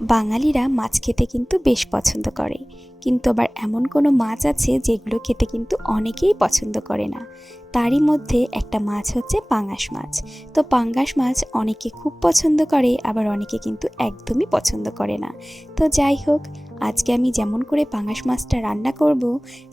বাঙালিরা মাছ খেতে কিন্তু বেশ পছন্দ করে। কিন্তু আবার এমন কোনো মাছ আছে যেগুলো খেতে কিন্তু অনেকেই পছন্দ করে না। তারই মধ্যে একটা মাছ হচ্ছে পাঙ্গাস মাছ। তো পাঙ্গাস মাছ অনেকে খুব পছন্দ করে, আবার অনেকে কিন্তু একদমই পছন্দ করে না। তো যাই হোক আজকে আমি যেমন করে পাঙ্গাস মাছটা রান্না করব,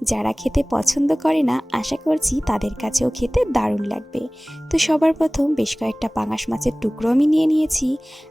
যারা খেতে পছন্দ করে না, আশা করছি তাদের কাছেও খেতে দারুণ লাগবে। তো সবার প্রথম বেশ কয়েকটা পাঙ্গাস মাছের টুকরো আমি নিয়ে নিয়েছি,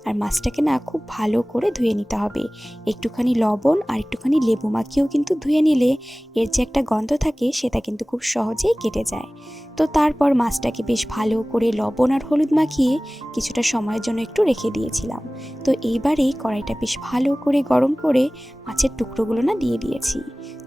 আর মাছটাকে না খুব ভালো করে ধুয়ে নিতে হবে। একটুখানি লবণ আর একটুখানি লেবু মাখিয়েও কিন্তু ধুয়ে নিলে এর যে একটা গন্ধ থাকে, সেটা কিন্তু খুব সহজেই কেটে যায়। তো তারপর মাছটাকে বেশ ভালো করে লবণ আর হলুদ মাখিয়ে কিছুটা সময়ের জন্য একটু রেখে দিয়েছিলাম। তো এইবারে কড়াইটা বেশ ভালো করে গরম করে মাছের টুকরোগুলো না দিয়ে দিয়েছি।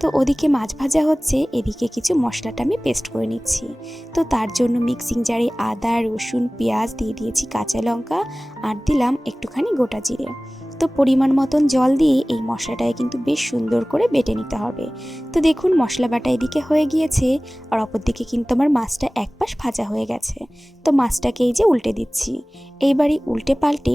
তো ওদিকে মাছ ভাজা হচ্ছে, এদিকে কিছু মশলাটা আমি পেস্ট করে নিচ্ছি। তো তার জন্য মিক্সিং জারে আদা, রসুন, পেঁয়াজ দিয়ে দিয়েছি কাঁচা লঙ্কা আর দিলাম একটুখানি গোটা জিরে। তো পরিমাণ মতন জল দিয়ে এই মশলাটায় কিন্তু বেশ সুন্দর করে বেটে নিতে হবে। তো দেখুন, মশলা বাটা এদিকে হয়ে গিয়েছে আর অপরদিকে কিন্তু আমার মাছটা এক পাশ ভাজা হয়ে গেছে। তো মাছটাকে এই যে উল্টে দিচ্ছি। এইবারই উল্টে পাল্টে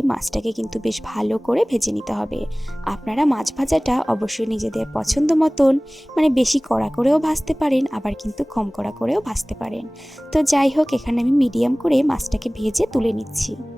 মাছটাকে কিন্তু বেশ ভালো করে ভেজে নিতে হবে। আপনারা মাছ ভাজাটা অবশ্যই নিজেদের পছন্দ মতন মানে বেশি কড়া করেও ভাজতে পারেন, আবার কিন্তু কম কড়া করেও ভাজতে পারেন। তো যাই হোক, এখানে আমি মিডিয়াম করে মাছটাকে ভেজে তুলে নিচ্ছি।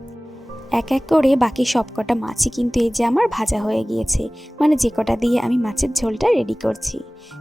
এক এক করে বাকি সব কটা মাছই কিন্তু এই যে আমার ভাজা হয়ে গিয়েছে। মানে যে কটা দিয়ে আমি মাছের ঝোলটা রেডি করছি।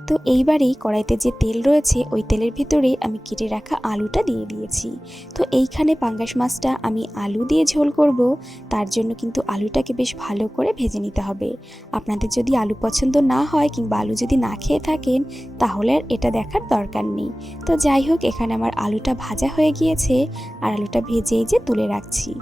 তো এইবারেই কড়াইতে যে তেল রয়েছে, ওই তেলের ভিতরে আমি কেটে রাখা আলুটা দিয়ে দিয়েছি। তো এইখানে পাঙ্গাস মাছটা আমি আলু দিয়ে ঝোল করব, তার জন্য কিন্তু আলুটাকে বেশ ভালো করে ভেজে নিতে হবে। আপনাদের যদি আলু পছন্দ না হয় কিংবা আলু যদি না খেয়ে থাকেন, তাহলে আর এটা দেখার দরকার নেই। তো যাই হোক, এখানে আমার আলুটা ভাজা হয়ে গিয়েছে, আর আলুটা ভেজেই যে তুলে রাখছি।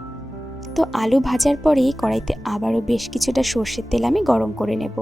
তো আলু ভাজার পরেই কড়াইতে আবারও বেশ কিছুটা সর্ষের তেল আমি গরম করে নেব।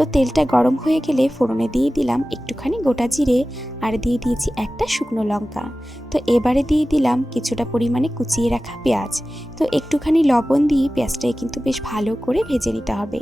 তো তেলটা গরম হয়ে গেলে ফোড়নে দিয়ে দিলাম একটুখানি গোটা জিরে আর দিয়ে দিয়েছি একটা শুকনো লঙ্কা। তো এবারে দিয়ে দিলাম কিছুটা পরিমাণে কুচিয়ে রাখা পেঁয়াজ। তো একটুখানি লবণ দিয়ে পেঁয়াজটাকে কিন্তু বেশ ভালো করে ভেজে নিতে হবে।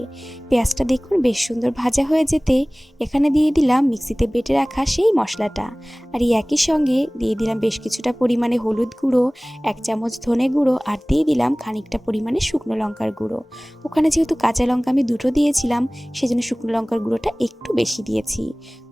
পেঁয়াজটা দেখুন বেশ সুন্দর ভাজা হয়ে যেতে। এখানে দিয়ে দিলাম মিক্সিতে বেটে রাখা সেই মশলাটা। আর এই একই সঙ্গে দিয়ে দিলাম বেশ কিছুটা পরিমাণে হলুদ গুঁড়ো, এক চামচ ধনে গুঁড়ো আর দিয়ে দিলাম খানিকটা পরিমাণে শুকনো লঙ্কার গুঁড়ো। ওখানে যেহেতু কাঁচা লঙ্কা আমি দুটো দিয়েছিলাম, সেজন্য শুকনো লঙ্কার গুঁড়োটা একটু বেশি দিয়েছি।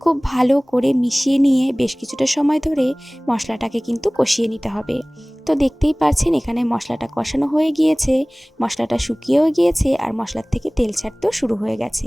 খুব ভালো করে মিশিয়ে নিয়ে বেশ কিছুটা সময় ধরে মশলাটাকে কিন্তু কষিয়ে নিতে হবে। তো দেখতেই পাচ্ছেন এখানে মশলাটা কষানো হয়ে গিয়েছে, মশলাটা শুকিয়েও গিয়েছে আর মশলার থেকে তেল ছাড়তেও শুরু হয়ে গেছে।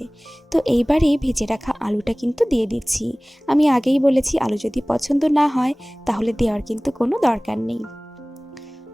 তো এইবারে ভেজে রাখা আলুটা কিন্তু দিয়ে দিচ্ছি। আমি আগেই বলেছি আলু যদি পছন্দ না হয় তাহলে দেওয়ার কিন্তু কোনো দরকার নেই।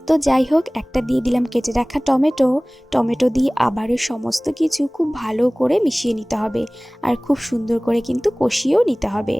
তো যাই হোক, একটা দিয়ে দিলাম কেটে রাখা টমেটো। টমেটো দিয়ে আবারও সমস্ত কিছু খুব ভালো করে মিশিয়ে নিতে হবে। আর খুব সুন্দর করে কিন্তু কষিয়েও নিতে হবে।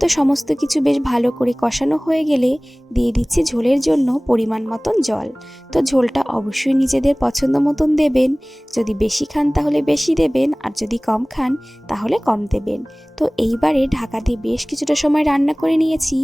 তো সমস্ত কিছু বেশ ভালো করে কষানো হয়ে গেলে দিয়ে দিচ্ছি ঝোলের জন্য পরিমাণ মতন জল। তো ঝোলটা অবশ্যই নিজেদের পছন্দ মতন দেবেন। যদি বেশি খান তাহলে বেশি দেবেন, আর যদি কম খান তাহলে কম দেবেন। তো এইবারে ঢাকা দিয়ে বেশ কিছুটা সময় রান্না করে নিয়েছি।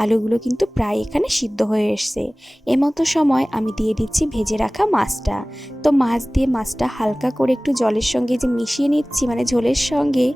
আলুগুলো কিন্তু প্রায় এখানে সিদ্ধ হয়ে এসছে। এমতো সময় আমি দিয়ে দিচ্ছি ভেজে রাখা মাছটা। তো মাছ দিয়ে মাছটা হালকা করে একটু জলের সঙ্গে যে মিশিয়ে নিচ্ছি মানে ঝোলের সঙ্গে,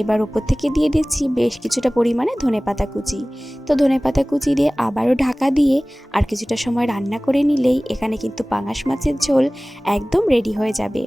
এবার উপর থেকে দিয়ে দিচ্ছি বেশ কিছুটা পরিমাণে ধনে পাতা কুচি? তো ধনে পাতা কুচি দিয়ে আবারও ঢাকা দিয়ে আর কিছুটা সময় রান্না করে নিলেই এখানে কিন্তু পাঙাশ মাছের ঝোল একদম রেডি হয়ে যাবে।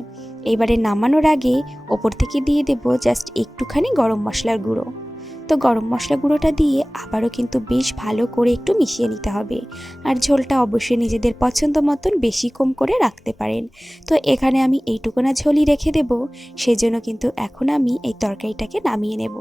এবারে নামানোর আগে ওপর থেকে দিয়ে দেবো জাস্ট একটুখানি গরম মশলার গুঁড়ো। তো গরম মশলা গুঁড়োটা দিয়ে আবারও কিন্তু বেশ ভালো করে একটু মিশিয়ে নিতে হবে। আর ঝোলটা অবশ্যই নিজেদের পছন্দ মতন বেশি কম করে রাখতে পারেন। তো এখানে আমি এইটুকুনা ঝোলই রেখে দেব, সেজন্য কিন্তু এখন আমি এই তরকারিটাকে নামিয়ে নেব।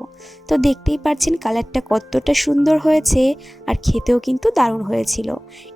তো দেখতেই পাচ্ছেন কালারটা কতটা সুন্দর হয়েছে আর খেতেও কিন্তু দারুণ হয়েছিল।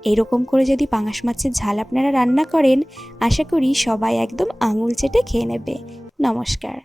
এরকম করে যদি পাঙাশ মাছের ঝাল আপনারা রান্না করেন, আশা করি সবাই একদম আঙুল চেটে খেয়ে নেবে। নমস্কার।